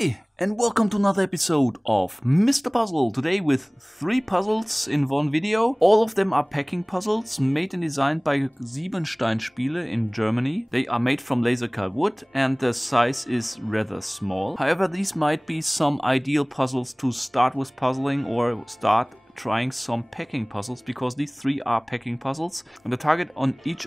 Hi, and welcome to another episode of Mr. Puzzle. Today with three puzzles in one video. All of them are packing puzzles made and designed by Siebenstein Spiele in Germany. They are made from laser cut wood and the size is rather small. However, these might be some ideal puzzles to start with puzzling or start trying some packing puzzles because these three are packing puzzles and the target on each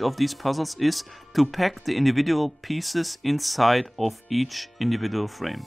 of these puzzles is to pack the individual pieces inside of each individual frame.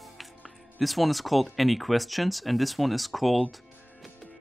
This one is called Any Questions and this one is called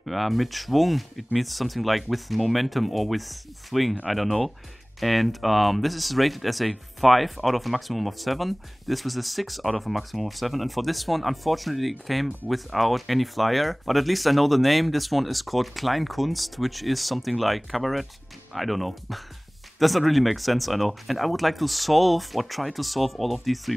uh, mit Schwung. It means something like with momentum or with swing, I don't know. And um, this is rated as a 5 out of a maximum of 7. This was a 6 out of a maximum of 7. And for this one, unfortunately, it came without any flyer. But at least I know the name. This one is called Kleinkunst, which is something like cabaret. I don't know. Does not really make sense, I know. And I would like to solve or try to solve all of these three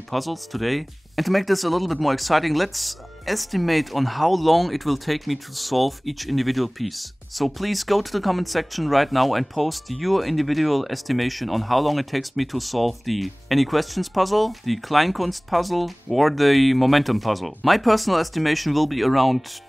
puzzles today. And to make this a little bit more exciting, let's estimate on how long it will take me to solve each individual piece. So please go to the comment section right now and post your individual estimation on how long it takes me to solve the Any Questions puzzle, the Kleinkunst puzzle or the Momentum puzzle. My personal estimation will be around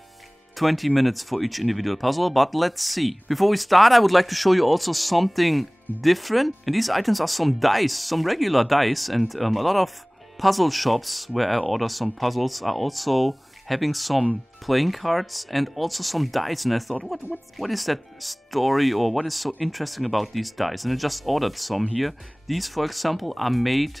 20 minutes for each individual puzzle, but let's see. Before we start, I would like to show you also something different. And these items are some dice, some regular dice, and um, a lot of puzzle shops where I order some puzzles are also having some playing cards and also some dice. And I thought what what what is that story or what is so interesting about these dice? And I just ordered some here. These for example are made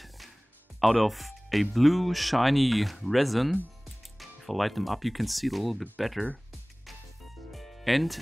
out of a blue shiny resin. If I light them up you can see it a little bit better. And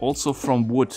also from wood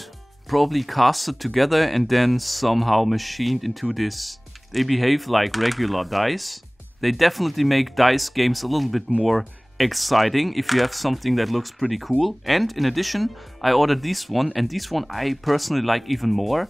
probably casted together and then somehow machined into this they behave like regular dice they definitely make dice games a little bit more exciting if you have something that looks pretty cool. And in addition, I ordered this one and this one I personally like even more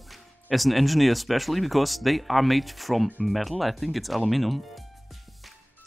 as an engineer especially because they are made from metal, I think it's aluminum.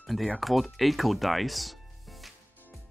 And they are called AKO dice.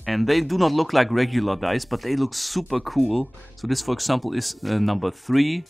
And they do not look like regular dice, but they look super cool. So this for example is uh, number 3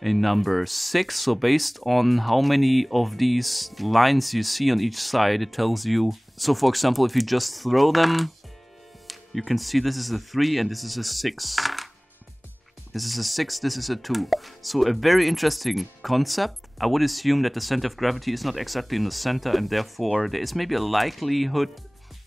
in number 6. So based on how many of these lines you see on each side, it tells you. So for example, if you just throw them, you can see this is a 3 and this is a 6. This is a 6, this is a 2. So a very interesting concept. I would assume that the center of gravity is not exactly in the center and therefore there is maybe a likelihood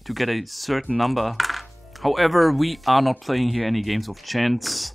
to get a certain number. However, we are not playing here any games of chance.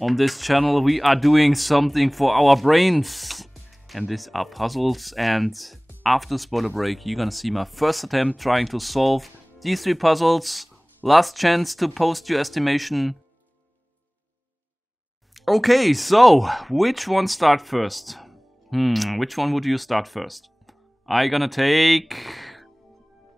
On this channel we are doing something for our brains. And these are puzzles and after spoiler break you're gonna see my first attempt trying to solve these three puzzles. Last chance to post your estimation. Okay, so which one start first? Hmm, which one would you start first? I gonna take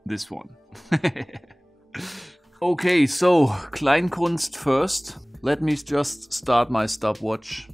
this one. okay, so Kleinkunst first. Let me just start my stopwatch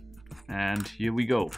and here we go.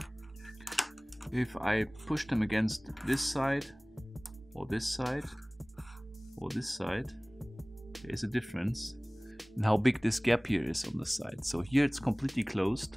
If I push them against this side or this side or this side, there is a difference in how big this gap here is on the side. So here it's completely closed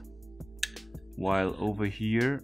while over here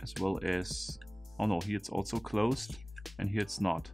as well as, oh no, here it's also closed and here it's not.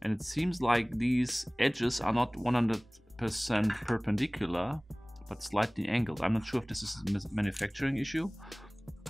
And it seems like these edges are not 100 percent perpendicular but slightly angled. I'm not sure if this is a manufacturing issue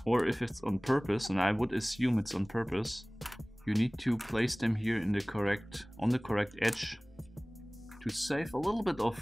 or if it's on purpose and I would assume it's on purpose. You need to place them here in the correct on the correct edge to save a little bit of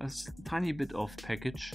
a tiny bit of package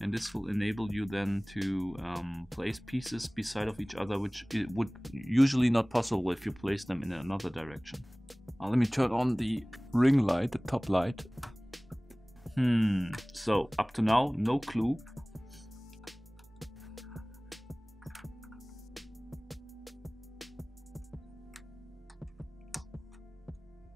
and this will enable you then to um, place pieces beside of each other which would usually not possible if you place them in another direction. Now let me turn on the ring light, the top light Hmm, so up to now, no clue.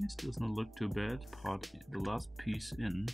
This does not look too bad. Part the last piece in.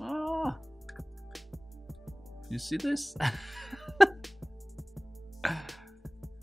Ah, you see this?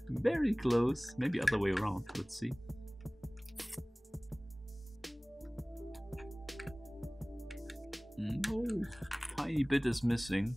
Very close. Maybe other way around. Let's see. No, tiny bit is missing.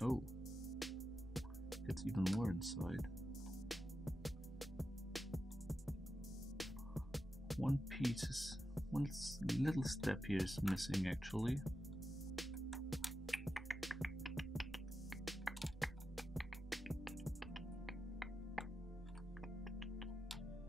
Oh, it's even more inside. One piece is, one little step here is missing actually.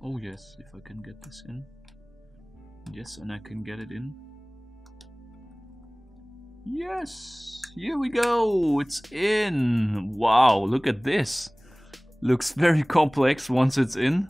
Oh yes, if I can get this in. Yes, and I can get it in. Yes, here we go, it's in. Wow, look at this. Looks very complex once it's in.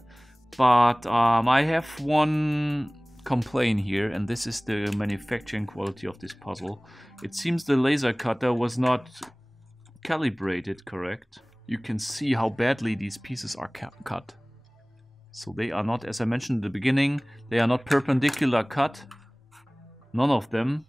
But um, I have one complaint here, and this is the manufacturing quality of this puzzle. It seems the laser cutter was not calibrated correct. You can see how badly these pieces are cut. So they are not, as I mentioned in the beginning, they are not perpendicular cut. None of them.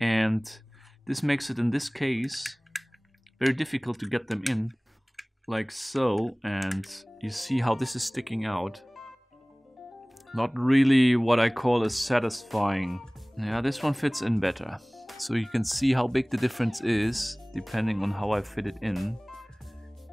And this makes it, in this case, very difficult to get them in. Like so. And you see how this is sticking out. Not really what I call a satisfying. Yeah, this one fits in better. So you can see how big the difference is, depending on how I fit it in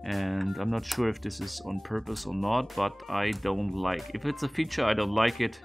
and I'm not sure if this is on purpose or not but I don't like if it's a feature I don't like it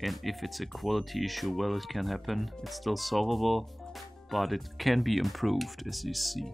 and if it's a quality issue well it can happen it's still solvable but it can be improved as you see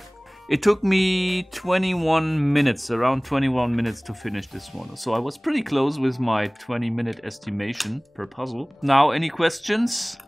it took me 21 minutes around 21 minutes to finish this one so I was pretty close with my 20 minute estimation per puzzle now any questions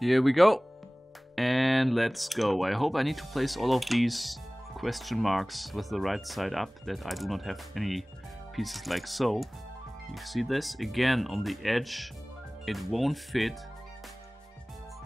here we go and let's go I hope I need to place all of these question marks with the right side up that I do not have any pieces like so. You see this? Again, on the edge, it won't fit.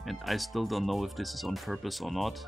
And I still don't know if this is on purpose or not.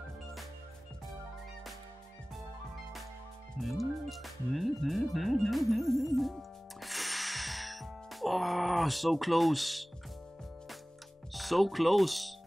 Oh, so close. So close.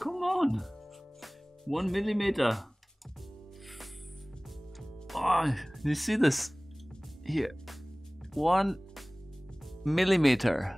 Come on. One millimeter. Oh, you see this? Here. One millimeter.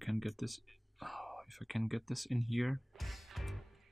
I can get this, oh, if I can get this in here.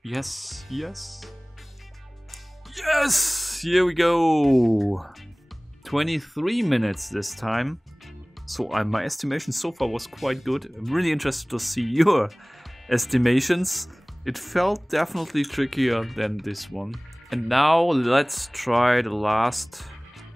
Yes, yes. Yes! Here we go! 23 minutes this time. So uh, my estimation so far was quite good. I'm really interested to see your estimations. It felt definitely trickier than this one. And now let's try the last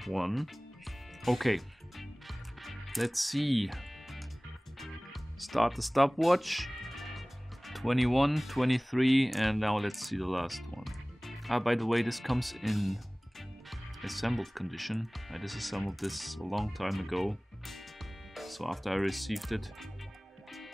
one. Okay. Let's see Start the stopwatch. 21, 23, and now let's see the last one. Ah, by the way, this comes in assembled condition. I disassembled this a long time ago. So after I received it,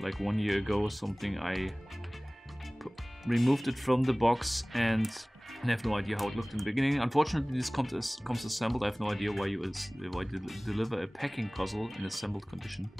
like one year ago or something, I removed it from the box and I have no idea how it looked in the beginning. Unfortunately, this comes, comes assembled. I have no idea why you, why you deliver a packing puzzle in assembled condition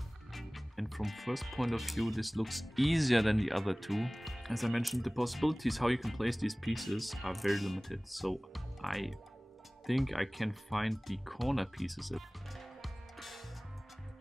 and from first point of view this looks easier than the other two. As I mentioned, the possibilities how you can place these pieces are very limited, so I think I can find the corner pieces.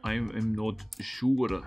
I am not sure.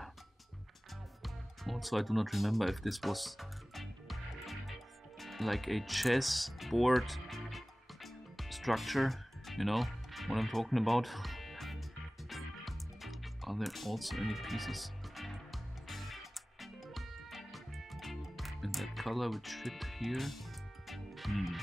Also, I do not remember if this was like a chess board structure, you know what I'm talking about. Are there also any pieces in that color which fit here? Hmm.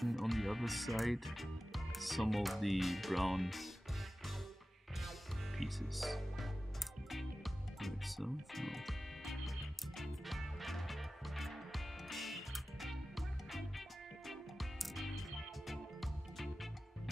And on the other side, some of the brown pieces. Like so? No.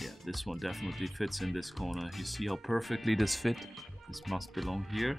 Yeah, this one definitely fits in this corner. You see how perfectly this fit? This must belong here.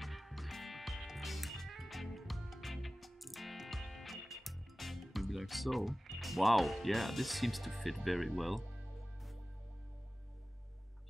Maybe like so. Wow, yeah, this seems to fit very well.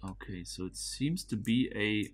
Okay, so it seems to be a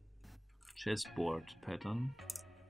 chessboard pattern.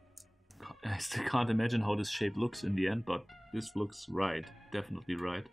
I still can't imagine how this shape looks in the end, but this looks right. Definitely right.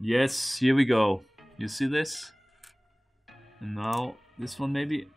Yes, here we go. You see this? And now this one maybe?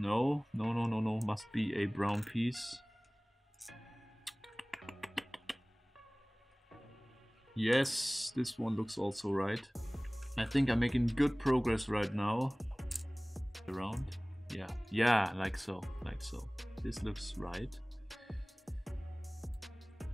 No, no, no, no, no. Must be a brown piece. Yes, this one looks also right. I think I'm making good progress right now. Around. Yeah, yeah, like so, like so. This looks right.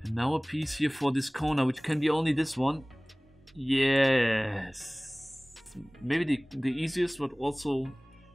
And now a piece here for this corner, which can be only this one. Yes. Maybe the, the easiest, but also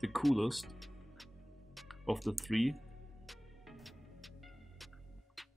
the coolest of the three.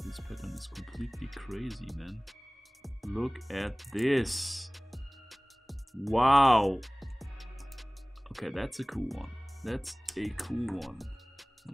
This pattern is completely crazy, man. Look at this. Wow. Okay, that's a cool one. That's a cool one.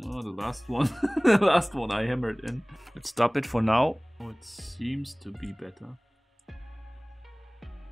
Oh, the last one. the last one I hammered in. Let's stop it for now. Oh, it seems to be better.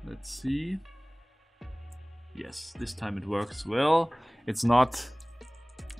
Let's see. Yes, this time it works well. It's not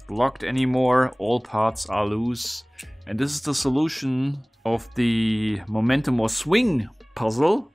blocked anymore. All parts are loose. And this is the solution of the momentum or swing puzzle.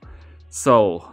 So,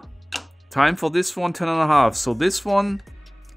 time for this one, 10 and a half. So this one,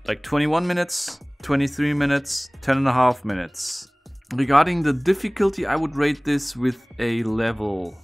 like 21 minutes, 23 minutes, 10 and a half minutes. Regarding the difficulty, I would rate this with a level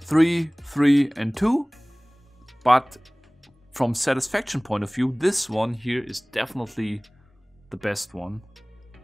3, 3 and 2. But from satisfaction point of view, this one here is definitely the best one.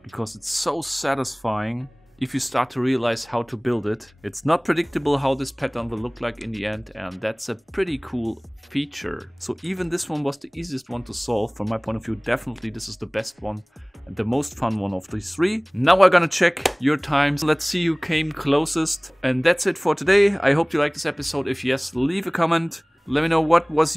Because it's so satisfying if you start to realize how to build it. It's not predictable how this pattern will look like in the end and that's a pretty cool feature. So even this one was the easiest one to solve from my point of view. Definitely this is the best one and the most fun one of these three. Now we're gonna check your times. Let's see who came closest. And that's it for today. I hope you liked this episode. If yes, leave a comment. Let me know what was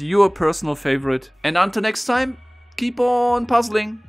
your personal favorite. And until next time, keep on puzzling.